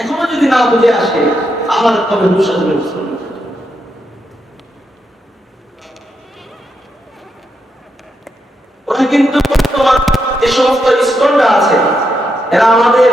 এখনও যদি না বুঝে আসে, আমার তবে মুসলমান ওরা কিন্তু বর্তমান যে সমস্ত স্কুলরা আছে, এরা আমাদের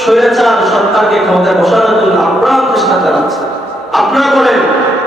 স্বৈরাচার সরকারকে ক্ষমতায় বসানোর জন্য আপ্রাণ চেষ্টা চালাচ্ছে। আপনারা বলেন,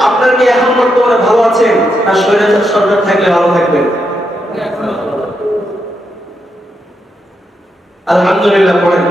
আপনার কি এখন বর্তমানে ভালো আছেন? না স্বৈরাচার সরকার থাকলে ভালো থাকবেন আলহামদুলিল্লাহ পড়েন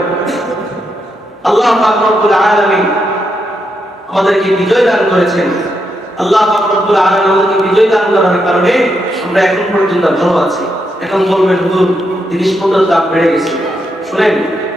আল্লাহ রব্বুল আলামিন আমাদেরকে বিজয় দান করেছেন। আল্লাহ রব্বুল আলামিন আমাদেরকে বিজয় দান করার কারণে আমরা এখন পর্যন্ত ভালো আছি। এখন বলবেন হুজুর জিনিসপত্রের দাম বেড়ে গেছে। শুনেন,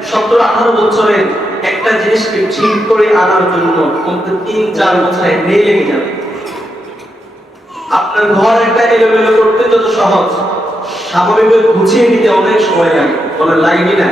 সতেরো, আঠারো বছরের একটা জিনিসকে ঠিক করে আনার জন্য কমতে তিন, চার বছরে নেই লেগে যাবে। আপনার ঘর একটা এলোমেলো করতে যত সহজ। স্বাভাবিকভাবে গুছিয়ে নিতে অনেক সময় লাগে। বলে লাগেনি না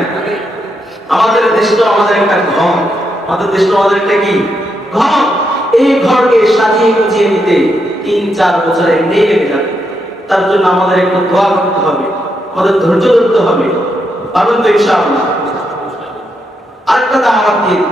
আমাদের দেশটা আমাদের একটা ঘর। আমাদের দেশটা আমাদের একটা কি? ঘর। এই ঘরকে সাজিয়ে গুছিয়ে নিতে তিন, চার বছর এমনি লেগে যাবে। তার জন্য আমাদের একটু দোয়া করতে হবে। আমাদের ধৈর্য ধরতে হবে। পাবেন তো ইনশাআল্লাহ? আরেকটা দাওয়াত দিন।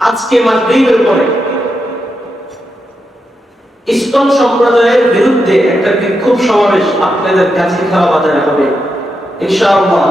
আজকে মাগরিবের পরে ইসকন সম্প্রদায়ের বিরুদ্ধে একটা বিক্ষোভ সমাবেশ আপনাদের কাছে খাওয়া বাজারে হবে। ইনশাআল্লাহ,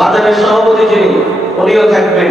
বাজারের সভাপতি যিনি, উনিও থাকবেন।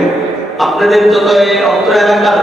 আপনাদের যত এই অত্র এলাকার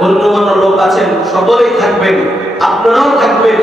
গণ্যমান্য লোক আছেন, সকলেই থাকবেন। আপনারাও থাকবেন।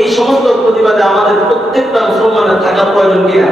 এই সমস্ত প্রতিবাদে আমাদের প্রত্যেকটা মুসলমানের থাকা প্রয়োজন কিনা?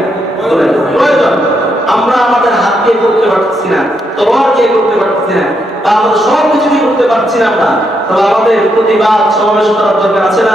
প্রয়োজন। আমরা আমাদের হাত দিয়ে করতে পারতেছি না তোমার দিয়ে করতে পারতেছি না। বা আমাদের সব করতে না আমরা। আমাদের প্রতিবাদ সমাবেশ করার দরকার আছে না?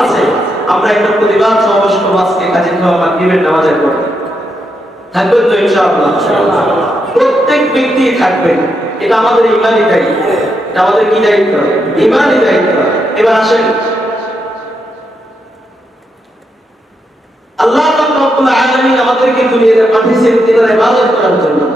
আছে। আমরা একটা প্রতিবাদ সমাবেশ করব আজকে, কাজে খাওয়া থাকবেন তো ইনশাআল্লাহ? প্রত্যেক ব্যক্তি থাকবেন। এটা আমাদের দায়িত্ব। এটা আমাদের কি দায়িত্ব? দায়িত্ব। এবার আসেন। আল্লাহ আমাদেরকে দুনিয়াতে পাঠিয়েছেন তিনার ইবাদত করার জন্য।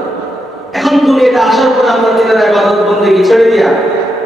এখন দুনিয়াতে আসার পর আমরা তিনার ইবাদত বন্দেগী ছেড়ে দিয়া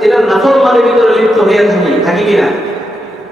তিনার নাফরমানের ভিতরে লিপ্ত হয়ে থাকি। থাকি কিনা?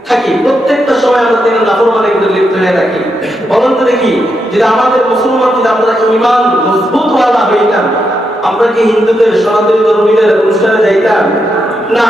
থাকি। প্রত্যেকটা সময় আমরা তিনার নাফরমানের ভিতরে লিপ্ত হয়ে থাকি। বলুন তো দেখি, যদি আমাদের মুসলমান যদি আমরা ইমান মজবুত ওয়ালা হইতাম, আমরা কি হিন্দুদের সনাতনী ধর্মীদের অনুষ্ঠানে যাইতাম? না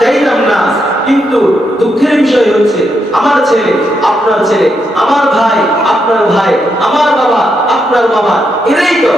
যাইতাম না। কিন্তু দুঃখের বিষয় হচ্ছে, আমার ছেলে, আপনার ছেলে, আমার ভাই, আপনার ভাই, আমার বাবা আপনার বাবা। এরাই তো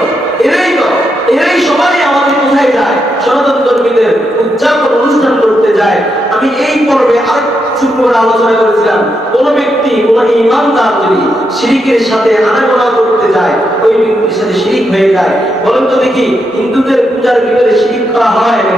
এরাই তো, এরাই সবাই আমাদের কোথায় যায়? সনাতন ধর্মীদের উদযাপন, অনুষ্ঠান করতে যায়। আমি এই পর্বে আর শুক্রবার আলোচনা করেছিলাম। কোন ব্যক্তি, কোন ইমানদার যদি শিরিকের সাথে আনাগোনা করতে যায়, ওই ব্যক্তির সাথে শিরিক হয়ে যায়। বলেন তো দেখি, হিন্দুদের পূজার ভিতরে শিরিক করা হয় এবং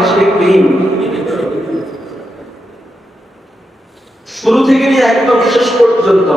শুরু থেকে নিয়ে একদম শেষ পর্যন্ত,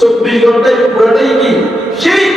চব্বিশ ঘন্টায় পুরোটাই কি? শিরিক!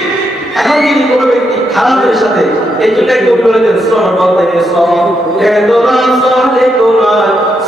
এখন যদি কোনো ব্যক্তি খারাপের সাথে এই জন্য একদম বলে দেন সর্বতে সলে তোরা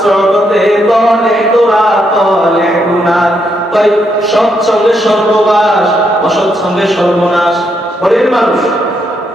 সর্বতে তলে তোরা তলে গুনার। তাই সৎসঙ্গে সর্ববাস অসৎসঙ্গে সর্বনাশ বলেন মানুষ,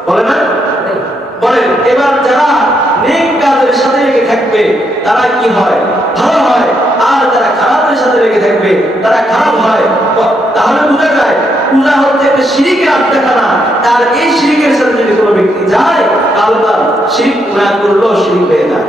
বলে না? বলেন, এবার যারা নেক কাজের সাথে লেগে থাকবে, তারা কি হয়? ভালো হয়। আর যারা খারাপের সাথে লেগে থাকবে, তারা খারাপ হচ্ছে একটা শিরিকের আড্ডাখানা আর এই শিরিকের সাথে যদি কোনো ব্যক্তি যায় তাহলে তার শিরিক না করলেও শিরিক হয়ে যায়।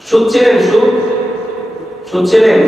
সুদ শুনছিলেন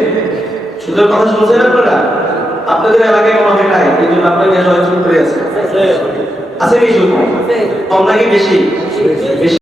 সুদের কথা শুনছেন আপনারা? আপনাদের এলাকায় মনে হয় নাই এই জন্য আপনাকে সবাই চুপ করে আছে। আছে। কি সুদ কম নাকি বেশি। বেশি।